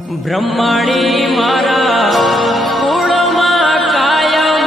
બ્રહ્માણી મારા કુળમાં કાયમ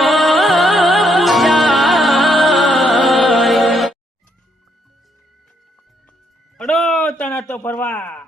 અડો તને તો ફરવા.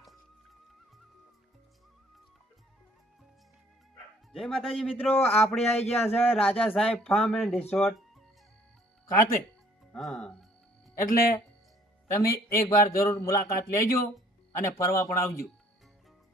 જય માતાજી મિત્રો આપણે આવી ગયા છે રાજા સાહેબ ફાર્મ એન્ડ રિસોર્ટ ખાતે. હા. એટલે તમે એક વાર જરૂર મુલાકાત લેજો અને ફરવા પણ આવજો?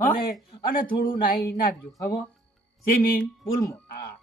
અને અને થોડું નાઈ નાખજો ખબર? સ્વિમિંગ પુલમાં હા.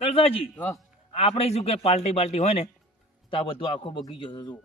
તરસાજી હા. આપણે શું કે પાર્ટી બાલ્ટી હોય ને તો આ બધું આખો બગીચો છે જુઓ.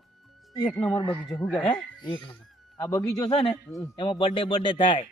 એક નંબર બગીચો શું હે? એક નંબર. આ બગીચો છે ને એમાં બર્થડે બર્થડે થાય.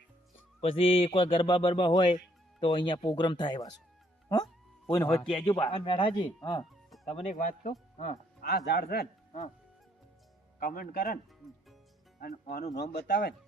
પછી કોઈ ગરબા બરબા હોય તો અહીંયા પ્રોગ્રામ થાય પાછો. હા? કોઈને હોય કહેજો બા. મેઢાજી હા. તમને એક વાત કહું? હા. આ ઝાડ છે ને હા. કમેન્ટ કરે ને. અને આનું નામ બતાવે ને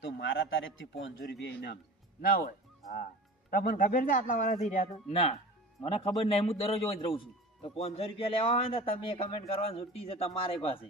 તો મારા તરફથી પાંચસો રૂપિયા ઇનામ. ના હોય? હા. તમને ખબર છે આટલા વર્ષથી રહ્યા તો ના. મને ખબર નહીં હું દરરોજ જ રહું છું. તો પાંચસો રૂપિયા લેવા હોય ને તમે કમેન્ટ કરવાની છૂટી છે તમારી પાસે.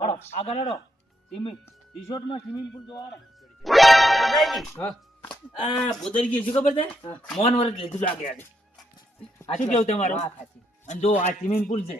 હળો આગળ હળો. સ્વિમિંગ રિસોર્ટમાં સ્વિમિંગ પુલ જોવા આ શું ખબર છે? મોન વર્ષ લીધું લાગે આજે શું કેવું તમારું? અને જો આ સ્વિમિંગ પુલ છે.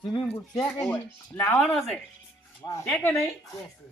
સ્વિમિંગ પુલ છે કે નાવાનો છે. છે કે નહીં? છે, છે.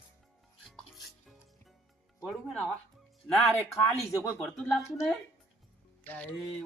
પડું કે ના ના રે ખાલી છે. કોઈ ભરતું જ લાગતું નહીં?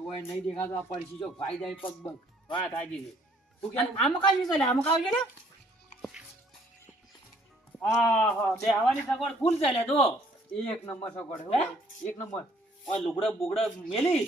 ઓય નહીં દેખાતો. આ પડશી જો ભાઈ જાય પગ બગ વાત સાચી છે. શું અને આમાં કાંઈ છે આમાં કાંઈ છે ને આહા, બે હવાની સગવડ ફૂલ છે લે જો. એક નંબર સગવડ હે? હો. એક નંબર. ઓય લુગડા બુગડા મેલી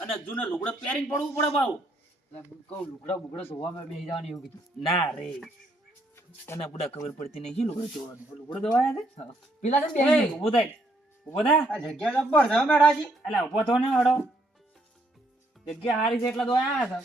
અને જૂના લુગડા પેરિંગ પડવું પડે બાવું કહું લુગડા બુગડા ધોવામાં બેસી જવાની એવું કીધું. ના રે. તને બુડા ખબર પડતી નહીં. શું જોવાનું? ધોવાનું બુડો ધોવાયા છે? પેલા છે બે ઊભો થાય. ઊભો થાય આ જગ્યા જબ્બર છે મેડાજી એટલે ઊભો થો ને હડો. જગ્યા હારી છે એટલા ધોયા છે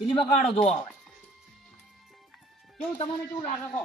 પેલીમાં કાઢો ધોવા આવે. કેવું તમને કેવું લાગે કહો?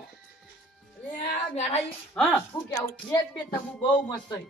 હા. શું કેવું? બે બે તંબુ બહુ મસ્ત છે.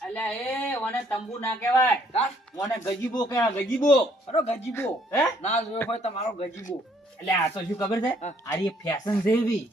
અલ્યા એ ઓને તંબુ ના કહેવાય. હા? ઓને ગજીબો કહેવાય ગજીબો. અરે ગજીબો. હે? ના જોયો હોય તમારો ગજીબો. એટલે આ તો શું ખબર છે? આરી ફેશન છે એવી.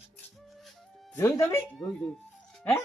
જોયું તમે જોઈ જોઈ હે?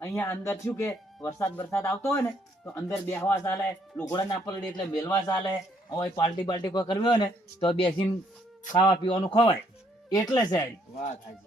અહીંયા અંદર શું કે વરસાદ વરસાદ આવતો હોય ને તો અંદર બેહવા ચાલે લુગડા ના પલડી એટલે મેલવા ચાલે. હવે પાર્ટી પાલટી કોઈ કરવી હોય ને તો બેસીને ખાવા પીવાનું ખવાય. એટલે છે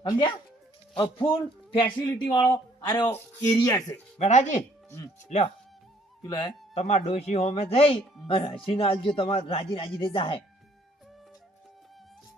સમજ્યા? ફૂલ ફેસિલિટી વાળો આરો એરિયા છે. હમ. લ્યો. શું લે તમાર ડોશી હોમે જઈ હસીને આલજો તમાર રાજી રાજી થઈ જાય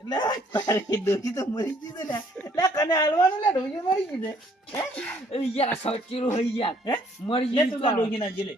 તો મરી છે ને એટલે કને હાલવાનું? લે ડોશી મરી છે. હે? યાર સચીરું હોય યાર. હે? મરી ગઈ તું તો ના જીલે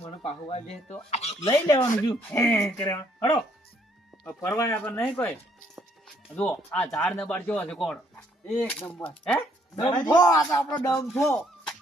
મને પાહવા લે તો. લઈ લેવાનું છું હે કરે. હડો ફરવાય આપણે નહીં કોઈ. જો આ ઝાડ ને બાર જોવા છે કોણ? એક નંબર. હે? ડંફો આ તો આપણો ડંફો.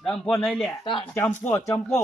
ડંફો નહીં લે. ચંપો ચંપો.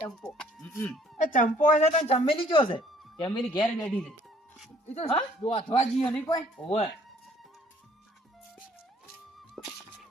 ચંપો. હમ. એ ચંપો છે તો ચમેલી કયો છે તે ઘેર બેઠી છે. એ તો હા? દોથવા જીયો નહીં કોઈ. ઓવે.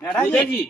મેઠાજી ઉદયજી.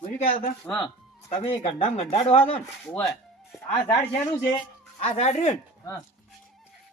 હું શું કહેતો હતો? હા. તમે ગંડામ ગંડા ડોહા છો ને? ઓવે. આ ઝાડ શેનું છે? આ ઝાડ રહ્યું હા.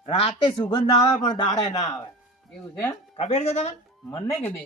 રાતે સુગંધ આવે પણ દાડે ના આવે. એવું છે ખબર છે તમને? મન નહીં કે બે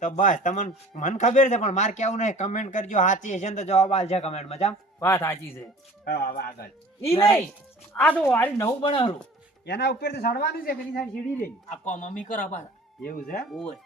તો બસ તમને મન ખબર છે પણ મારે કેવું નહીં કમેન્ટ કરજો સાચી હશે ને તો જવાબ આવશે કમેન્ટ મજા જામ વાત સાચી છે. આગળ ઈ નહીં. આ તો વાળી નવું બનાવરું એના ઉપર તો ચડવાનું છે પેલી સાઈડ સીડી રહી આપવા મમ્મી કરા પાછા. એવું છે? ઓય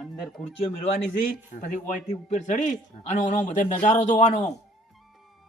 અંદર ખુરચીઓ મેળવાની છે. પછી ઓયથી ઉપર ચડી અને ઓનો બધો નજારો જોવાનો.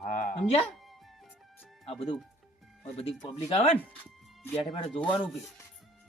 હા. સમજ્યા? આ બધું બધી પબ્લિક આવે ને બેઠે બેઠે જોવાનું કે.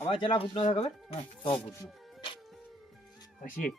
હવે ચલા ફૂટનો છે ખબર? સો ફૂટનો. પછી?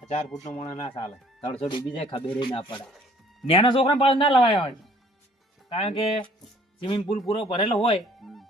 હજાર ફૂટનો મોણો ના ચાલે. ત્રણસો ડીબી જાય ખબર ના પડે. નાના છોકરા પાસે ના લવાય હોય. કારણ કે સ્વિમિંગ પુલ પૂરો ભરેલો હોય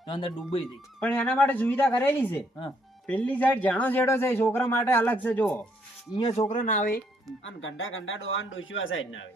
તો અંદર ડૂબી જાય પણ એના માટે સુવિધા કરેલી છે. પેલી સાઈડ જાણો છેડો છે છોકરા માટે અલગ છે જો. અહીંયા છોકરા ના આવે. અને ગંડા ગંડા ડોહા ને ડોશીવા સાઈડ ના આવે.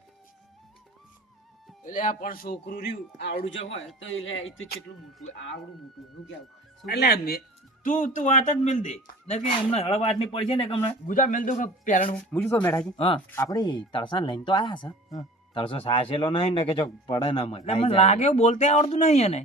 એટલે આ પણ છોકરું રહ્યું આવડું જો હોય તો એટલે એ તો કેટલું મોટું આવડું મોટું શું કેવું? એટલે તું તું વાત જ મિલ દે. ને કે હળવાટની પડશે ને કે હમણાં ગુજા મેલ દો કે પેલાનું મુજુ કો મેઠાજી હા. આપણે તરસાન લઈને તો આયા છે હા. તરસો સાચેલો નહીં ને કે જો પડે ના મને મને લાગે એવું બોલતે આવડતું નહીં એને.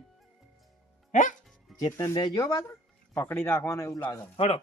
ચેતન રહેજો બાદ પકડી રાખવાનો એવું લાગે. હડો.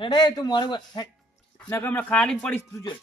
એડે તું મારે નકર હમણાં ખાલી પડીશ તું જો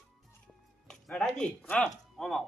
મેડાજી હા. ઓમ આવો.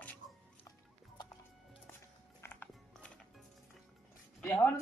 બેહવાનું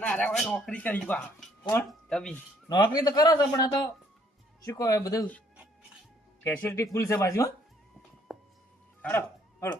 ના નોકરી કરી કોણ? તમે નોકરી તો કરો છો પણ આ તો શું કહો એ બધું ફેસિલિટી ફૂલ છે બાજુ હો. હાલો હાલો.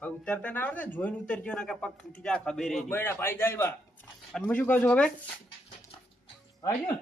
હવે ઉતરતા ના આવડે જોઈને ઉતરજો ના કે પગ તૂટી જાય ખબર નહીં. બૈડા ભાઈ જાય બા. અને હું શું કહું છું હવે આવજો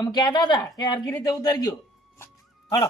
અમે કહેતા હતા કે હરકી રીતે ઉતરજો. હાલો.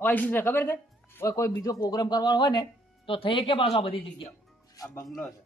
ઓય શું છે ખબર છે? ઓય કોઈ બીજો પ્રોગ્રામ કરવાનો હોય ને તો થઈ કે પાછો આ બધી જગ્યા આ બંગલો છે.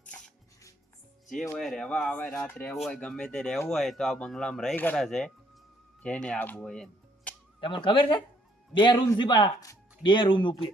જે હોય રહેવા આવે રાત રહેવું હોય ગમે તે રહેવું હોય તો આ બંગલામાં રહી કરે છે. જેને આબુ હોય એને તમને ખબર છે? બે રૂમ છે પા બે રૂમ ઉપર.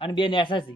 અને બે નેસા છે.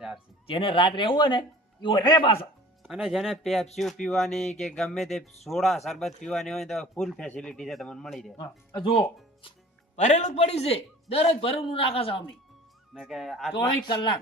ચારથી જેને રાત રહેવું હોય ને એ રે પાછો. અને જેને પેપ્સી પીવાની કે ગમે તે સોડા શરબત પીવાની હોય તો ફૂલ ફેસિલિટી છે તમને મળી રહે. જો ભરેલું પડ્યું છે. દરેક ભરેલું નાખે છે અમે. મેં કે આટલા- ચોવીસ કલાક.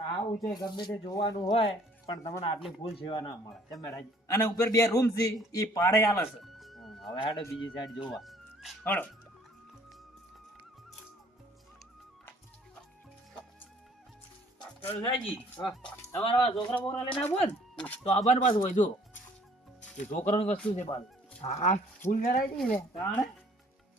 આવું છે ગમે તે જોવાનું હોય પણ તમને આટલી ફૂલ સેવા ના મળે. અને ઉપર બે રૂમ છે એ પાડે આલે છે. હવે હાડો બીજી સાઈડ જોવા. તમારા છોકરા બોકરા લઈને આવો ને. તો આવવાનું પાછું હોય જો. એ છોકરાની વસ્તુ છે પાછું. હા ફૂલ વેરાયટી છે તાણે?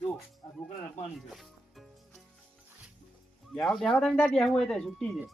જો આ છોકરા રમવાનું છે. બેહો બેહો તમે ત્યાં બેહવું હોય તો છૂટી છે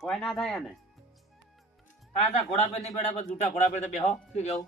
કોઈ ના થાય ને હા ઘોડા પર નહીં બેઠા પણ જૂઠા ઘોડા પર તો બેહો. શું કેવું?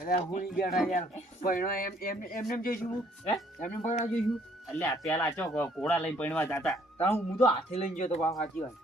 અરે હું નહીં બેઠા યાર. પૈણો એમ એમ એમને એમ જોઈશું હે? એમને પૈણો જોઈશું? એટલે આ પેલા ચો ઘોડા લઈને પૈણવા જતા. કારણ હું તો હાથે લઈને ગયો તો બા સાચી વાત.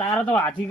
તારા તો હાથી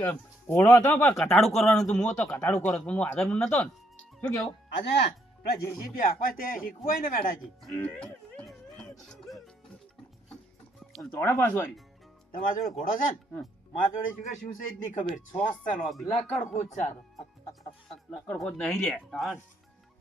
ઘોડો હતો પણ કથાડું કરવાનું હતું. હું તો કથાડું કરો હું હાજર નતો ને. શું કેવું? આજે પેલા જેસીબી આખવા તે શીખવું હોય ને મેડાજી. તોડા પાછું આવી. તમારા જોડે ઘોડો છે ને? મારા શું શું છે જ નહીં ખબર. છોસ લોબી લકડ ખોદ સારો લકડ ખોદ નહીં રે.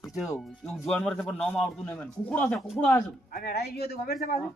એ તો એવું જાનવર છે પણ નામ આવડતું નહીં મને. કુકડો છે કુકડો હાસુ અને મેળાઈ ગયો તો ખબર છે પાછું?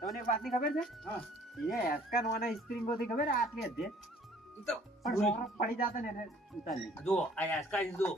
તમને એક વાતની ખબર છે? એ હેસકા નોના સ્ત્રીંગ હોતી ખબર આટલી હતી. તો પડી જતો ને ઉતારી. જુઓ આ આસકા જુઓ.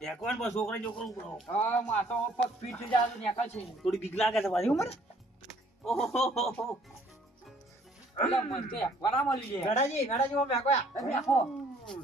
દેખવાનું છોકરા છોકરો. હા માથો પગ ફીટ જાય નેકા છે થોડી બીક લાગે છે પાછી મને. તો એકવાના મળી જાય મેળાજી મેળાજી ઓમ મેકો આ. એ બેહો.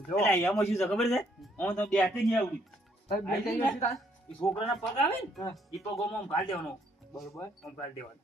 જો. એટલે એમાં શું છે ખબર છે? હું તો બેઠી નહીં આવડી. ભાઈ બે ત્રણ વર્ષથી તાર- એ છોકરાના પગ આવે ને એ પગોમાં આમ ઘાલ દેવાનો. બરોબર. આમ ઘાલ દેવાનો.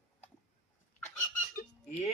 એ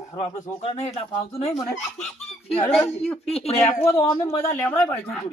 હારું આપણે છોકરા નહીં એટલે ફાવતું નહીં મને. પણ એકવો તો અમે મજા લેવડાય ભાઈ થોડી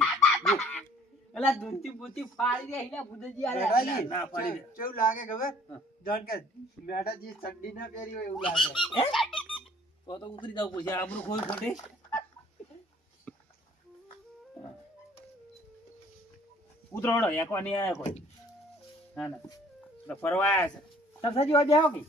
એટલે દૂધી બૂધથી ફાડી દે એટલે બુધજી આલે. ના, ફાડી દે. કેવું- લાગે ખબર. જાણ કે મેડાજી ચડ્ડી ના પહેરી હોય એવું લાગે. તો તો ઉતરી જાવ પછી આબરૂ ખોઈ ખોટી. ઉતરોડો એકવા નહીં આયા કોઈ. ના ના. ફરવા આયા છે. તરસાજી હોય બેહો કે?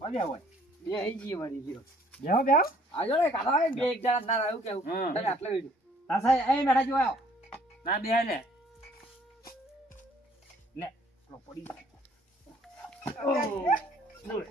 હોય બેહો હોય. બે હઈ જઈએ મરી ગયો બેહો બેહો. આજો રે કાકા બે એક જણા ના રહ્યું કેવું આટલે બેઠો. તરસાજી એ મેળાજી હોય. ના બે લે લે લો પડી બોલ.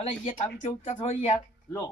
અલે એ તમે ચૌકા છો યાર લો.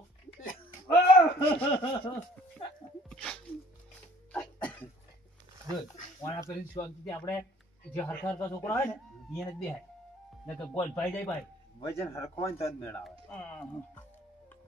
ઓના પેલી શાંતિથી આપણે જે હરખા હરખા છોકરા હોય ને એને જ બેહાય નહીં તો ગોલ ભાઈ જાય ભાઈ. વજન હરખો હોય ને તો જ મેળ આવે.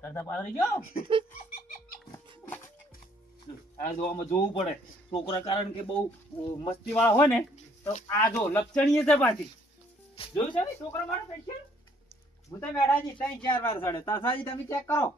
કરતા પાદરી ગયો? આ જો જોવું પડે. છોકરા કારણ કે બહુ મસ્તી વાળા હોય ને તો આ જો લક્ષણીય છે પાછી. જોયું છે ને? છોકરા માટે special? હું તો મેળાજી ત્રણ ચાર વાર ચડે તાસાજી તમે ચેક કરો.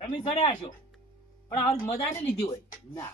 તમે ચડ્યા છો પણ આ મજા ને લીધી હોય. ના.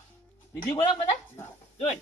લીધી બોલા મજા. જોઈ.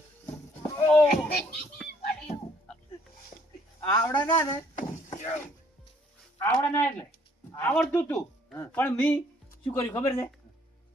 આવડે ના ને. આવડે ના એટલે. આવડતું તું. પણ મી શું કર્યું ખબર છે?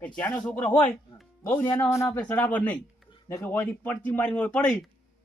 કે જ્યાંનો છોકરો હોય. બહુ નેના હોના આપણે સડાબર નહીં. ને કે ઓયથી પડતી મારી હોય પડી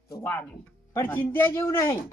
તો વાગે પણ ચિંતા જેવું નહીં.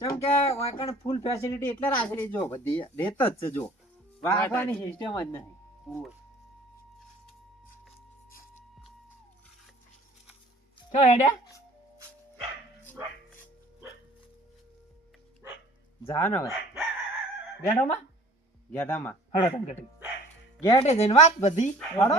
કેમ કે વાંકણ ફૂલ ફેસિલિટી એટલે રાખેલી જો બધી. રેત જ છે જો. વાગવાની સિસ્ટમ જ નહીં. ચો હેડ્યા જા ને હવે. ગેડામાં ગેડામાં હળો તમે ગેટે જઈને વાત બધી હાલો.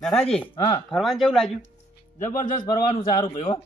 નટાજી હા. ફરવાનું કેવું લાગ્યું? જબરજસ્ત ફરવાનું સારું ભાઈ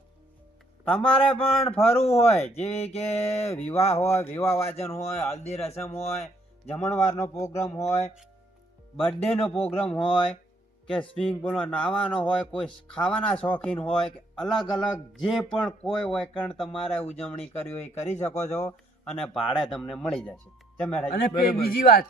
તમારે પણ ફરવું હોય જેવી કે વિવાહ હોય વિવાહ વાચન હોય હલ્દી રસમ હોય જમણવારનો પ્રોગ્રામ હોય બર્થડેનો પ્રોગ્રામ હોય કે સ્વિમિંગ પુલમાં નાહવાનો હોય કોઈ ખાવાના શોખીન હોય કે અલગ અલગ જે પણ કોઈ હોય કારણ તમારે ઉજવણી કરવી હોય એ કરી શકો છો અને ભાડે તમને મળી જશે. અને બીજી વાત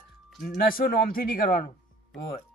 નશો નોમથી નહીં કરવાનું.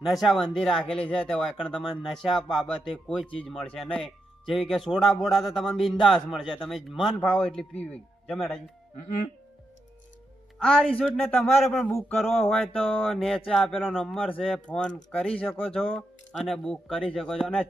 નશાબંધી રાખેલી છે તો એકણ તમને નશા બાબતે કોઈ ચીજ મળશે નહીં. જેવી કે સોડા બોડા તો તમને બિંદાસ મળશે. તમે મન ફાવો એટલી પીવી જમેડાજી આ રિસોર્ટ ને તમારે પણ બુક કરવો હોય તો નેચે આપેલો નંબર છે ફોન કરી શકો છો અને બુક કરી શકો છો. અને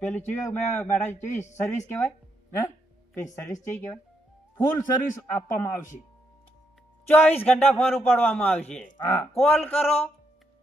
પેલી ચીવી મેં મેડાજી ચીવી સર્વિસ કહેવાય? હે? પેલી સર્વિસ ચી કહેવાય? ફૂલ સર્વિસ આપવામાં આવશે. ચોવીસ ઘંટા ફોન ઉપાડવામાં આવશે. હા. કોલ કરો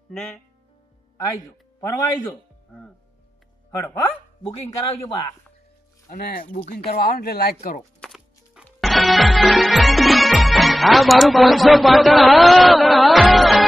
ને આવી જાઓ ફરવા આવી જાઓ હડો હા. બુકિંગ કરાવજો બા. અને બુકિંગ કરવા આવો ને એટલે લાઈક કરો. હા મારું પાંચસો પાટણ હા.